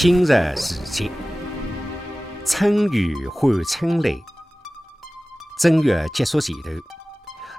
今日时节，春雨换春雷。正月结束前头，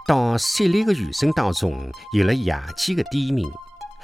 到淅沥的雨声当中，有了夜间的低鸣，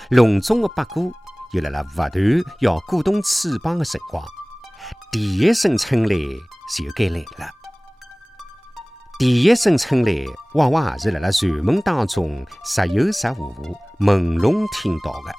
笼中的八哥又辣辣不断要鼓动翅膀的辰光，第一声春雷就该来了。第一声春雷，往往也是辣辣禅门当中时有时无、朦胧听到的。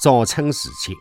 早春时节，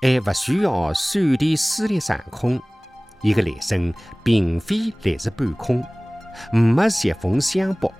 还勿需要闪电撕裂上空，伊个来声并非来自半空，没疾风相搏，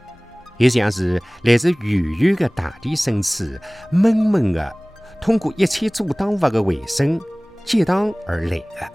也像是来自远远的大地深处，闷闷的通过一切阻挡物的回声激荡而来的。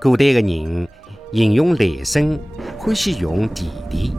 古代的人形容雷声，欢喜用“地地”，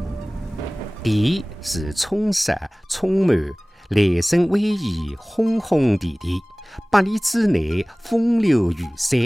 地是充实、充满。雷声威仪，轰轰地地，百里之内风流雨散，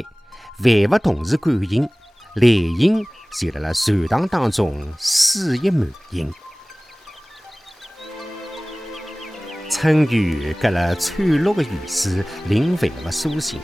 万物同时感应，雷音就辣辣禅堂当中肆意满盈。春雨隔了翠绿的雨水，令万物苏醒，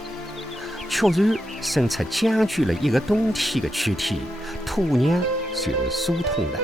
确然生出将就了一个冬天的躯体，土壤就疏通了，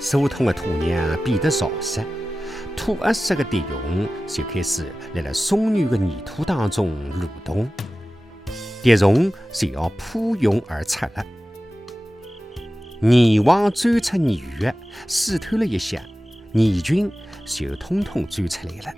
疏通的土壤变得潮湿。土褐色的蝶蛹就开始辣辣松软的泥土当中蠕动，蝶虫就要扑涌而出了。泥网钻出泥穴，试探了一下，泥菌就统统钻出来了。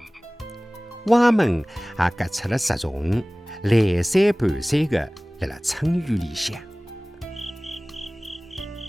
蛙们也隔出了石虫，来三盘山的辣辣春雨里向。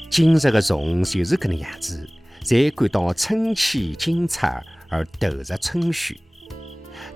今日的虫就是搿能样子，才感到春气精彩。而投入春戌，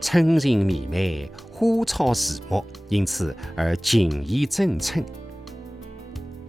春情绵绵，花草树木因此而情意正春。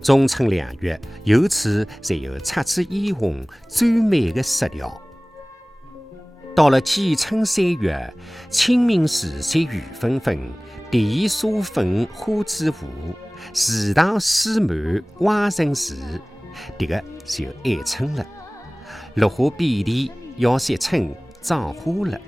中春两月，由此才有姹紫嫣红最美的色调。到了季春三月，清明时节雨纷纷，地沙粉花枝舞，池塘水满蛙声时，迭个就爱春了。落花遍地。要惜春长花了，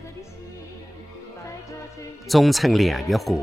中春两月花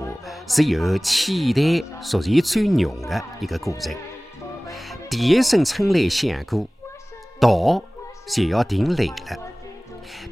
是由期待逐渐转浓的一个过程。第一声春雷响过，稻就要停雷了。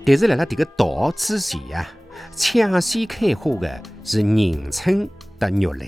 但是辣辣这个稻之前啊，抢先开花的是迎春和玉兰。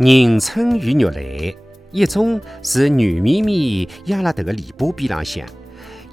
迎春与玉兰，一种是软绵绵压辣迭个篱笆边浪向。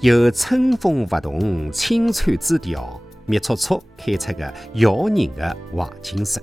有春风拂动青翠枝条，密簇簇开出个耀人的黄金色。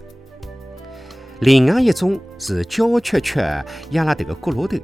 另外一种是娇怯怯压辣迭个角落头，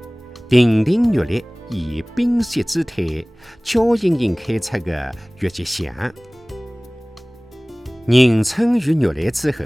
亭亭玉立，以冰雪姿态，娇盈盈开出个月季香。迎春与玉兰之后，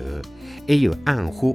还有暗花。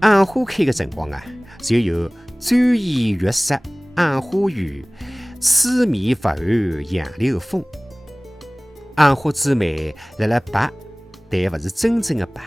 暗花开的辰光啊，就有专檐月色暗花雨。四面不寒杨柳风，杏花之美，辣辣白，但勿是真正的白；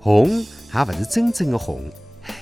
红，也勿是真正的红。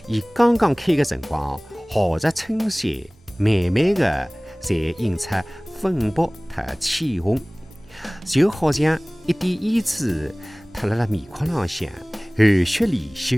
伊刚刚开的辰光，豪着春色，慢慢的才映出粉白和浅红，就好像一点胭脂涂辣辣面孔浪向，含蓄离秀，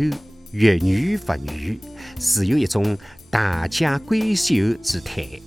越女不女，自有一种大家闺秀之态。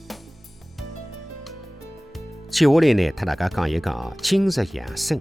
接下来呢，和大家讲一讲今日养生。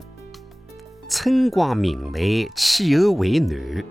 春光明媚，气候为暖，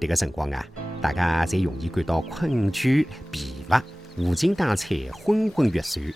这个辰光啊，大家才容易感到困倦、疲乏，无精打采，昏昏欲睡。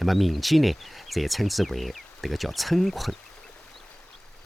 那么民间呢，才称之为这个叫春困。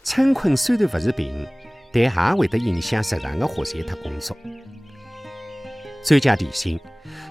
春困虽然不是病，但也会得影响日常的活动和工作。专家提醒：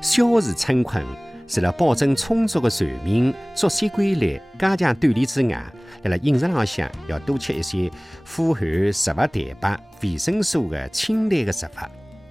消除春困。除了保证充足的睡眠、作息规律、加强锻炼之外，辣辣饮食浪向要多吃一些富含植物蛋白、维生素的清淡的食物，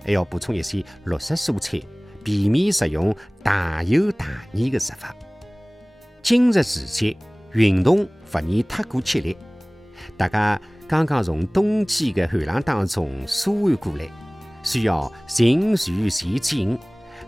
还要补充一些绿色蔬菜，避免食用大油大腻的食物。今日时节，运动勿宜太过激烈。大家刚刚从冬季的寒冷当中舒缓过来，需要循序渐进。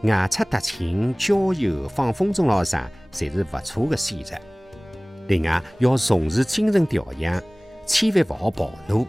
外出踏青、郊游、放风筝老啥，侪是勿错的选择。另外，要重视精神调养，千万勿好暴怒。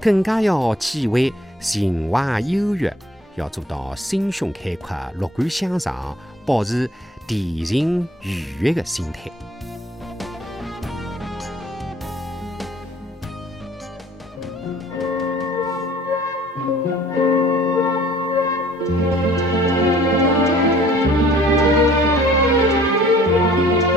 更加要体会情怀忧郁，要做到心胸开阔、乐观向上，保持恬静愉悦的心态。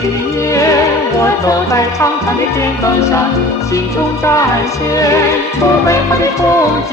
今夜，我走在长长的田埂上，心中展现出美好的风景。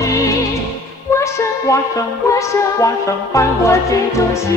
蛙声，蛙声，蛙声，蛙声伴我最中心。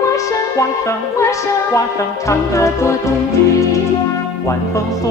蛙声，蛙声，蛙声，蛙声唱得多动听。晚风送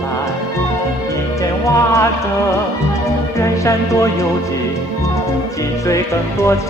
来一片蛙声，远山多幽静，近水更多情。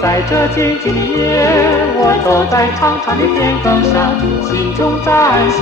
在这静静的夜，我走在长长的田埂上，心中展现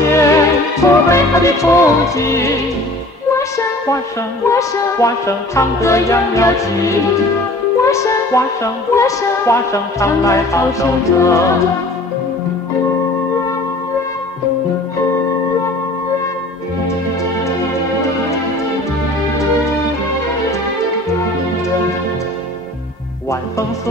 出美好的风景。蛙声，蛙声，蛙声，蛙声唱得漾漾情。蛙声，蛙声，蛙声，蛙声唱来好收歌。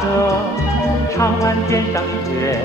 蛙声，唱完天上的月，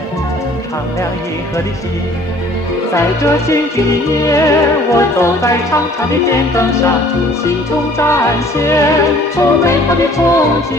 唱亮银河的心。在这静静的夜，我走在长长的田埂上，心中展现出美好的风景。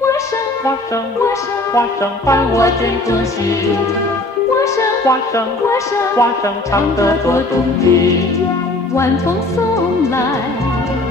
蛙声，蛙声，蛙声，蛙声伴我心中心。蛙声，蛙声，蛙声，蛙声唱得多动听。晚风送来。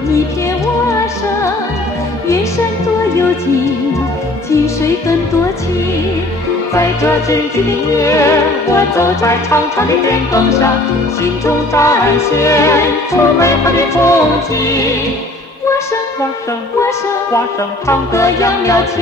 一片花生，远山多幽静，近水更多情。在这静静的夜，我走在长长的田埂上，心中展现出美好的风景。我生我生我生我生唱得漾漾情。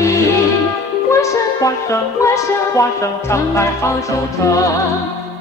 蛙声，我声，我声，蛙声唱来好收歌。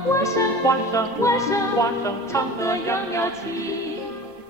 蛙声，我声，我声，蛙声唱得漾漾情。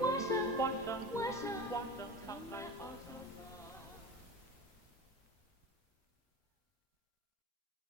蛙声，我声，我声，蛙声唱来好。